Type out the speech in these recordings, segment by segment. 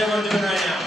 Everyone doing right now?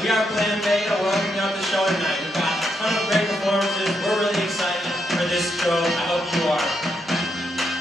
We are Plan Beta working out the show tonight. We've got a ton of great performances. We're really excited for this show. I hope you are.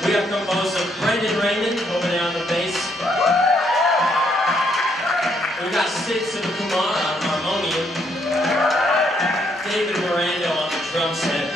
We are composed of Brendan Raymond over there on the bass. We've got Sid Sivakumar on harmonium. David Miranda on the drum set.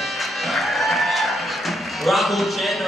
Rahul Chandra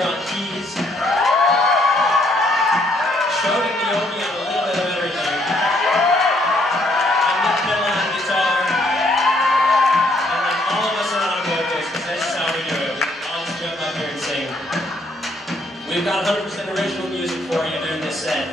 We've got 100% original music for you during this set.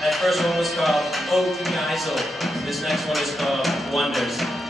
That first one was called to Geisel. This next one is called Wonders.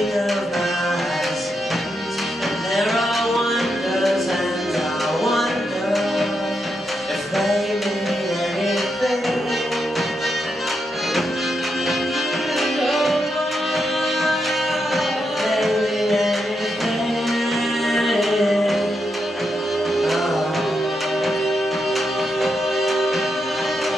Yeah.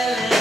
yeah.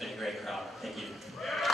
Been a great crowd. Thank you.